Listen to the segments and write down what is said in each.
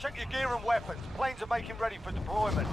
Check your gear and weapons. Planes are making ready for deployment.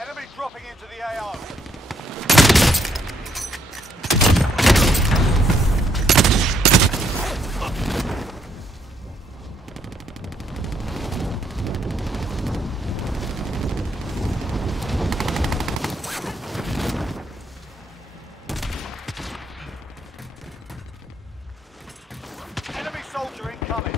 Enemy dropping into the. Enemy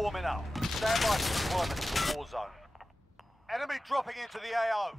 warming up. Stand by for deployment to the war zone. Enemy dropping into the AO.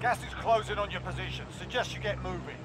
Gas is closing on your position. Suggest you get moving.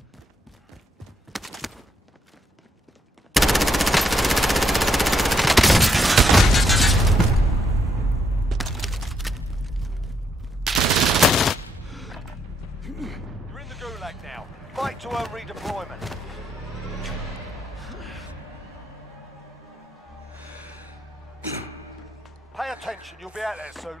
Attention, you'll be out there soon.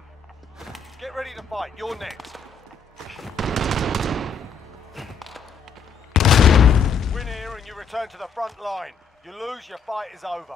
Get ready to fight, you're next. Win here and you return to the front line. You lose, your fight is over.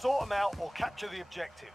Sort them out or capture the objective.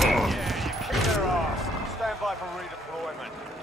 Yeah, you kick their ass. Stand by for redeployment.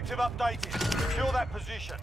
Objective updated. Secure that position.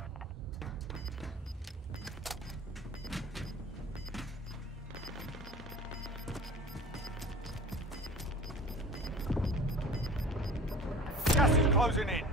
closing in.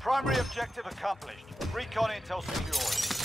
Primary objective accomplished. Recon intel secured.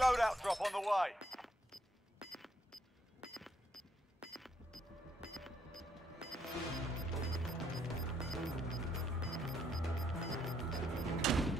Loadout drop on the way.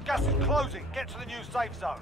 Gas is closing. Get to the new safe zone.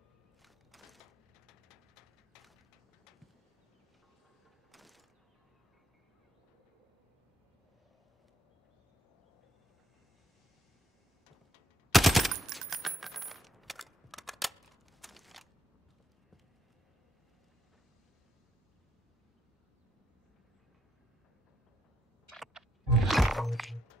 Gas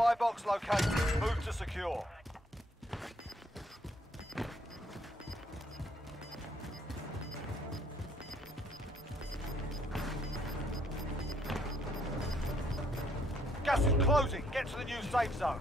Supply box located. Move to secure. Gas is closing. Get to the new safe zone.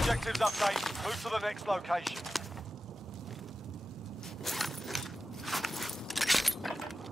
Objectives updated. Move to the next location.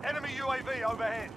Enemy UAV overhead.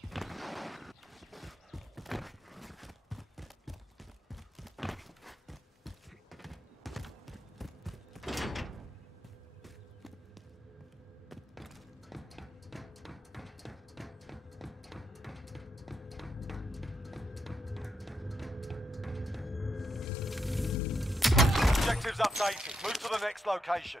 Objectives updated. Move to the next location.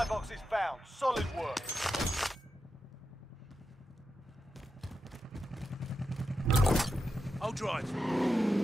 Supply boxes found. Solid work. I'll drive.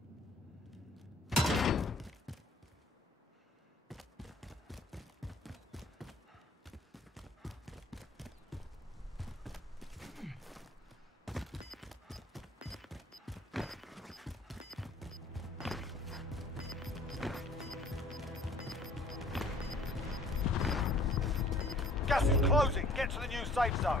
Gas is closing. Get to the new safe zone.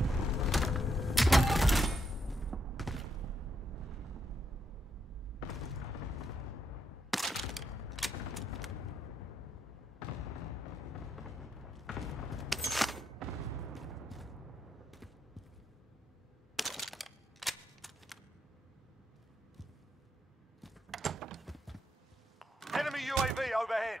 UAV overhead.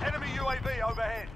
Enemy UAV overhead.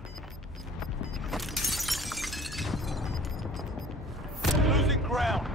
Losing ground.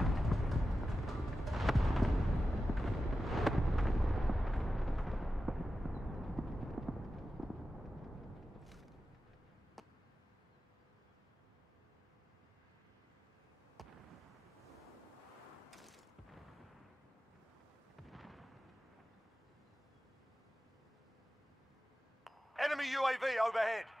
Enemy UAV overhead.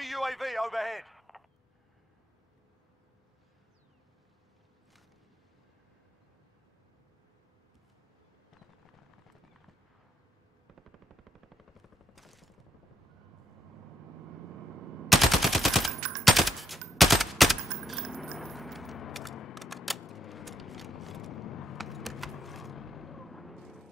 Enemy UAV overhead.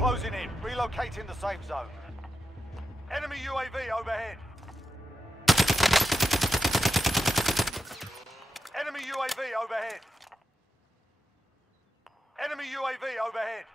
Closing in. Relocating the safe zone. Enemy UAV overhead. Enemy UAV overhead. Enemy UAV overhead.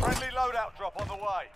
Friendly loadout drop on the way.